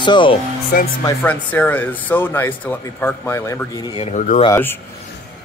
So, since my friend Sarah is so nice to let me park my Lamborghini in her garage,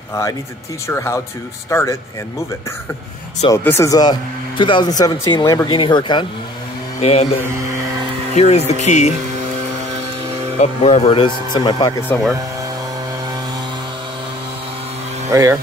uh, I need to teach her how to start it and move it. so this is a 2017 Lamborghini Huracan, and here is the key, up wherever it is, it's in my pocket somewhere. Right here.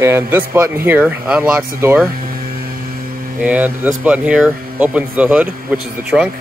And this button here unlocks the door, and this button here opens the hood, which is the trunk,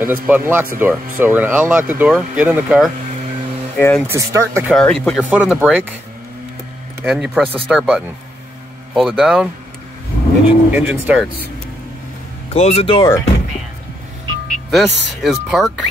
and this button locks the door. So we're gonna unlock the door, get in the car, and to start the car, you put your foot on the brake, and you press the start button. Hold it down, engine, engine starts. Close the door. This is park.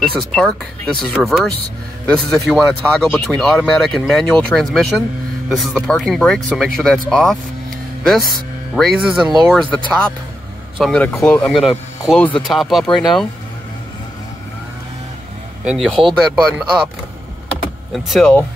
This is park. This is reverse. This is if you want to toggle between automatic and manual transmission. This is the parking brake, so make sure that's off. This raises and lowers the top. So I'm gonna close I'm gonna close the top up right now. And you hold that button up until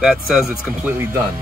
that says it's completely done.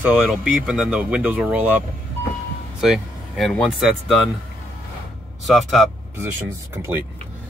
So it'll beep and then the windows will roll up. See? And once that's done, soft top position's complete.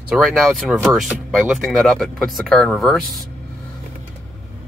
So right now it's in reverse. By lifting that up, it puts the car in reverse.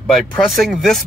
By pressing this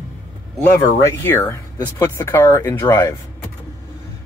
lever right here, this puts the car in drive.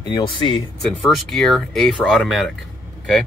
And you'll see it's in first gear, A for automatic, okay?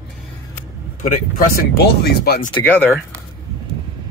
Put it, pressing both of these buttons together,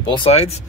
both sides,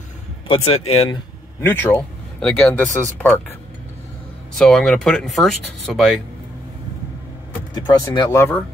puts it in neutral. And again, this is park. So I'm gonna put it in first. So by depressing that lever,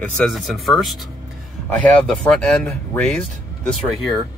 it says it's in first. I have the front end raised, this right here,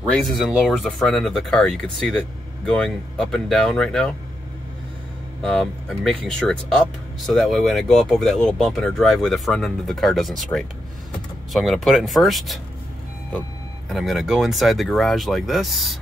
raises and lowers the front end of the car. You can see that going up and down right now. Um, I'm making sure it's up, so that way when I go up over that little bump in our driveway, the front end of the car doesn't scrape. So I'm gonna put it in first, and I'm gonna go inside the garage like this.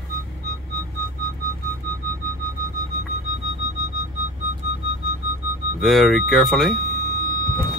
Very carefully.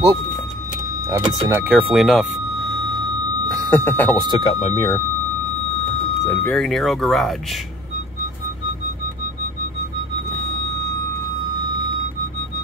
Whoop. Obviously not carefully enough. I almost took out my mirror. It's a very narrow garage.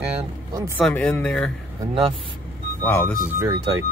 And once I'm in there enough, wow, this is very tight.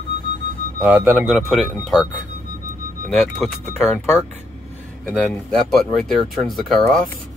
Uh, then I'm gonna put it in park. And that puts the car in park. And then that button right there turns the car off.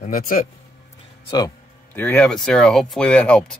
And that's it. So, there you have it, Sarah. Hopefully that helped.